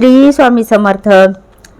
श्री स्वामी समर्थ.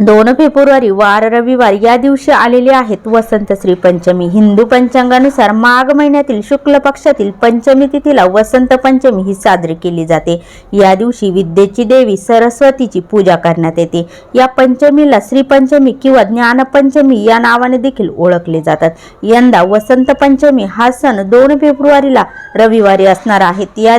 दोन फेब्रुवारी वार रविवार या दिवशी आलेले आहेत वसंत श्री पंचमी. हिंदू पंचांगानुसार माघ महिन्यातील शुक्ल पक्षातील पंचमी तिथीला वसंत पंचमी ही साजरी केली जाते. या दिवशी विद्येची देवी सरस्वतीची पूजा करण्यात येते. या पंचमीला श्रीपंचमी किंवा ज्ञानपंचमी या नावाने देखील ओळखले जातात. यंदा वसंत पंचमी हा सण दोन फेब्रुवारीला रविवारी असणार आहेत या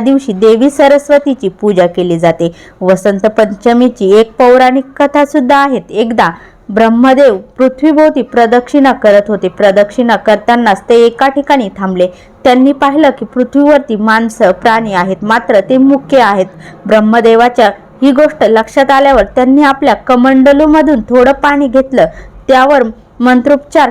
दिवशी देवी सरस्वतीची पूजा केली जाते. वसंत पंचमीची एक पौराणिक कथा सुद्धा आहेत एकदा ब्रह्मदेव पृथ्वीभोवती प्रदक्षिणा करत होते. प्रदक्षिणा करतानाच ते एका ठिकाणी थांबले. त्यांनी पाहिलं की पृथ्वीवरती माणसं प्राणी आहेत. मात्र ते मुख्य आहेत. ब्रह्मदेवाच्या ही गोष्ट लक्षात आल्यावर त्यांनी आपल्या कमंडलूमधून थोडं पाणी घेतलं. त्यावर मंत्रोपचार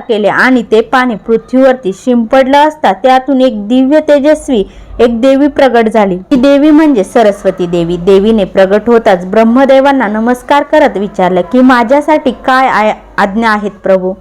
केले आणि ते पाणी पृथ्वीवरती शिंपडलं असता त्यातून एक दिव्य तेजस्वी एक देवी प्रगट झाली. ती देवी म्हणजे सरस्वती देवी. देवीने प्रगट होताच ब्रह्मदेवांना नमस्कार करत विचारलं की माझ्यासाठी काय आज्ञा आहेत प्रभू?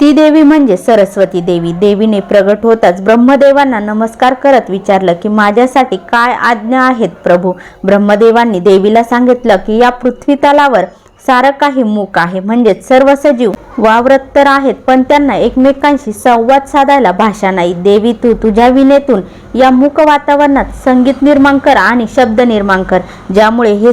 ती देवी म्हणजे सरस्वती देवी. देवीने प्रगट होताच ब्रह्मदेवांना नमस्कार करत विचारलं की माझ्यासाठी काय आज्ञा आहेत प्रभू? ब्रह्मदेवांनी देवीला सांगितलं की या पृथ्वी तलावर सारं काही मूक आहे. म्हणजेच सर्व सजीव वावरत तर आहेत पण त्यांना एकमेकांशी संवाद साधायला भाषा नाही. देवी तू तुझ्या विनेतून या मूक वातावरणात संगीत निर्माण कर आणि शब्द निर्माण कर ज्यामुळे हे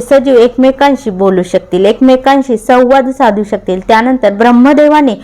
सजीव एकमेकांशी बोलू शकतील एकमेकांशी संवाद साधू शकतील. त्यानंतर ब्रह्मदेवाने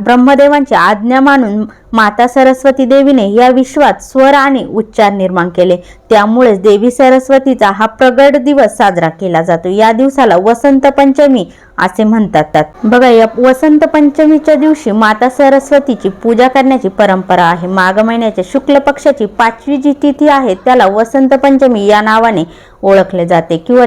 ब्रह्मदेवांची आज्ञा मानून माता सरस्वती देवीने या विश्वात स्वर आणि उच्चार निर्माण केले. त्यामुळेच देवी सरस्वतीचा हा प्रगड दिवस साजरा केला जातो. या दिवसाला वसंत पंचमी असे म्हणतात बघा या वसंत पंचमीच्या दिवशी माता सरस्वतीची पूजा करण्याची परंपरा आहे. माघ महिन्याच्या शुक्ल पक्षाची पाचवी जी तिथी आहे त्याला वसंत पंचमी या नावाने ओळखले जाते किंवा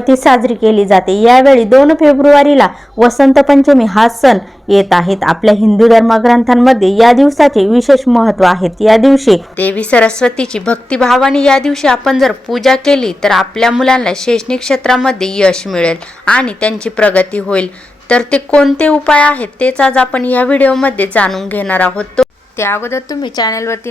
ती साजरी केली जाते. यावेळी दोन फेब्रुवारीला वसंत पंचमी हा सण येत आहेत. आपल्या हिंदू धर्मग्रंथांमध्ये या दिवसाचे विशेष महत्त्व आहेत. या दिवशी देवी सरस्वतीची भक्तिभावाने या दिवशी आपण जर पूजा केली तर आपल्या मुलांना शैक्षणिक क्षेत्रामध्ये यश मिळेल आणि त्यांची प्रगती होईल. तर ते कोणते उपाय आहेत तेच आज आपण या व्हिडिओमध्ये जाणून घेणार आहोत. तो त्या अगोदर तुम्ही चॅनलवरती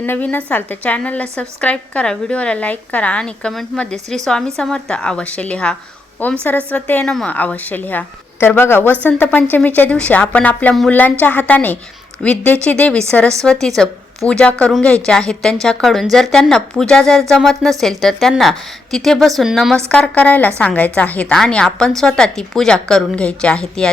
नवीन असाल तर चॅनलला सबस्क्राईब करा व्हिडिओला लाईक करा आणि कमेंटमध्ये श्री स्वामी समर्थ अवश्य लिहा. ओम सरस्वते नम अवश्य लिहा. तर बघा वसंत पंचमीच्या दिवशी आपण आपल्या मुलांच्या हाताने विद्येची देवी सरस्वतीचं पूजा करून घ्यायची आहेत त्यांच्याकडून. जर त्यांना पूजा जर जमत नसेल तर त्यांना तिथे बसून नमस्कार करायला सांगायचं आहेत आणि आपण स्वतः ती पूजा करून घ्यायची आहेत या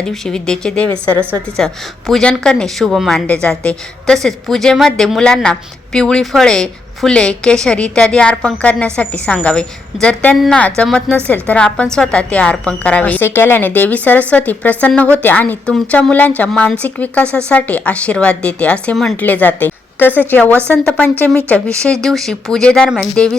दिवशी विद्येचे देवे सरस्वतीचं पूजन करणे शुभ मानले जाते. तसेच पूजेमध्ये मुलांना पिवळी फळे फुले केशर इत्यादी अर्पण करण्यासाठी सांगावे. जर त्यांना जमत नसेल तर आपण स्वतः ते अर्पण करावे. असे केल्याने देवी सरस्वती प्रसन्न होते आणि तुमच्या मुलांच्या मानसिक विकासासाठी आशीर्वाद देते असे म्हटले जाते. तसेच या वसंत पंचमीच्या विशेष दिवशी पूजेदरम्यान देवी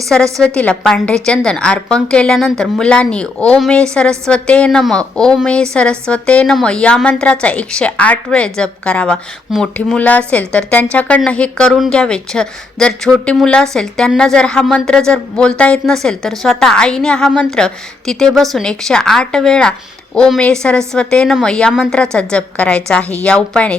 सरस्वतीला पांढरे चंदन अर्पण केल्यानंतर मुलांनी ओम ए सरस्वते नम ओम ए सरस्वते नम या मंत्राचा एकशे आठ वेळ जप करावा. मोठी मुलं असेल तर त्यांच्याकडनं हे करून घ्यावे. छ जर छोटी मुलं असेल त्यांना जर हा मंत्र जर बोलता येत नसेल तर स्वतः आईने हा मंत्र तिथे बसून एकशे आठ वेळा ओम ए सरस्वते नम. या मंत्राचा जप करायचा आहे. या उपायाने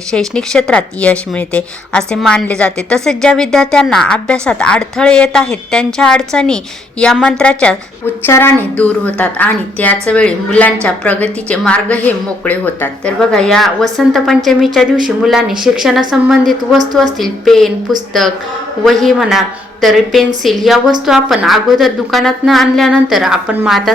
शैक्षणिक क्षेत्रात यश मिळते. असे मानले जाते. तसेच ज्या विद्यार्थ्यांना अभ्यासात अडथळे येत आहेत त्यांच्या अडचणी या मंत्राच्या उच्चाराने दूर होतात आणि त्याच वेळी मुलांच्या प्रगतीचे मार्ग हे मोकळे होतात. तर बघा या वसंत पंचमीच्या दिवशी मुलांनी शिक्षणासंबंधित वस्तू असतील पेन पुस्तक वही म्हणा तर पेन्सिल या वस्तू आपण अगोदर दुकानातनं आणल्यानंतर आपण माता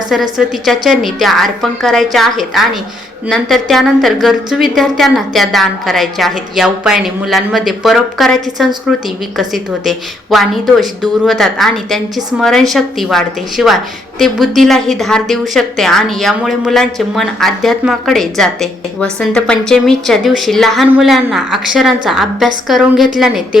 सरस्वतीच्या चरणी त्या अर्पण करायच्या आहेत आणि नंतर त्यानंतर गरजू विद्यार्थ्यांना त्या दान करायच्या आहेत. या उपायाने मुलांमध्ये परोपकाराची संस्कृती विकसित होते. वाणी दोष दूर होतात आणि त्यांची स्मरणशक्ती वाढते. शिवाय ते बुद्धीलाही धार देऊ शकते आणि यामुळे मुलांचे मन अध्यात्माकडे जाते. वसंत पंचमीच्या दिवशी लहान मुलांना अक्षरांचा अभ्यास करून घेतल्याने ते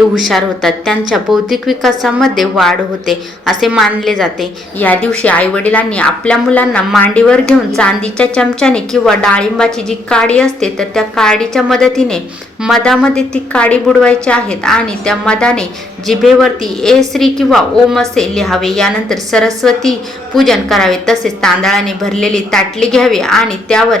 हुशार होतात. त्यांच्या बौद्धिक विकासामध्ये वाढ होते असे मानले जाते. या दिवशी आई वडिलांनी आपल्या मुलांना मांडीवर घेऊन चांदीच्या चमच्याने किंवा डाळिंबाची जी काडी असते तर त्या काडीच्या मदतीने मधामध्ये ती काडी बुडवायची आहेत आणि त्या मधाने जिभेवरती ए श्री किंवा ओम असे लिहावे. यानंतर सरस्वती पूजन करावे. तसेच तांदळाने भरलेली ताटली घ्यावी आणि त्यावर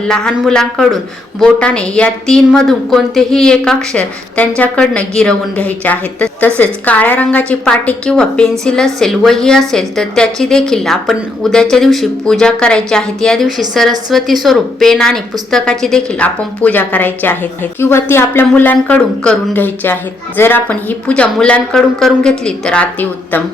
लहान मुलांकडून बोटाने या तीन मधून कोणतेही एक अक्षर त्यांच्याकडनं गिरवून घ्यायचे आहेत. तसेच काळ्या रंगाची पाटी किंवा पेन्सिल असेल वही असेल तर त्याची देखील आपण उद्याच्या दिवशी पूजा करायची आहे. या दिवशी सरस्वती स्वरूप पेन आणि पुस्तकाची देखील आपण पूजा करायची आहे. किंवा ती आपल्या मुलांकडून करून घ्यायचे आहेत. जर आपण ही पूजा मुलांकडून करून घेतली तर अतिउत्तम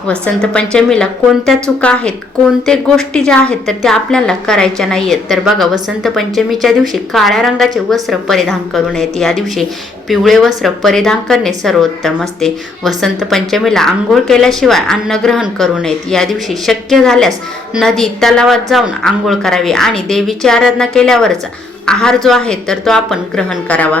वसंत पंचमीला कोणत्या चुका आहेत कोणत्या गोष्टी ज्या आहेत तर त्या आपल्याला करायच्या नाही आहेत तर बघा वसंत पंचमीच्या दिवशी काळ्या रंगाचे वस्त्र परिधान करू नयेत या दिवशी पिवळे वस्त्र परिधान करणे सर्वोत्तम असते. वसंत पंचमीला आंघोळ केल्याशिवाय अन्न ग्रहण करू नयेत. या दिवशी शक्य झाल्यास नदी तलावात जाऊन आंघोळ करावी आणि देवीची आराधना केल्यावरच आहार जो आहे तर तो आपण ग्रहण करावा.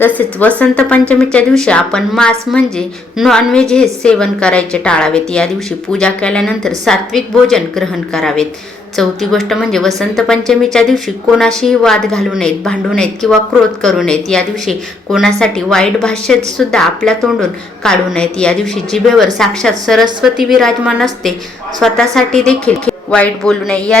तसेच वसंत पंचमीच्या दिवशी आपण मांस म्हणजे नॉनव्हेज हे सेवन करायचे टाळावेत. या दिवशी पूजा केल्यानंतर सात्विक भोजन ग्रहण करावेत. चौथी गोष्ट म्हणजे वसंत पंचमीच्या दिवशी कोणाशीही वाद घालू नयेत भांडू नयेत किंवा क्रोध करू नयेत. या दिवशी कोणासाठी वाईट भाष्य सुद्धा आपल्या तोंडून काढू नयेत. या दिवशी जिभेवर साक्षात सरस्वती विराजमान असते. स्वतःसाठी देखील वाईट बोलू नये. या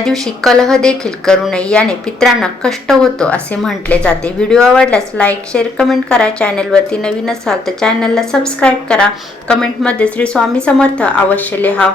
दिवशी कलह देखील करू नये. याने पित्रांना कष्ट होतो असे म्हटले जाते. व्हिडिओ आवडल्यास लाईक शेअर कमेंट करा. चॅनलवरती नवीन असाल तर चॅनलला सबस्क्राईब करा. कमेंटमध्ये श्री स्वामी समर्थ अवश्य लिहा.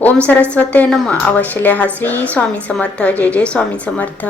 ओम सरस्वते नम. अवश्य लिहा. श्री स्वामी समर्थ. जय जय स्वामी समर्थ.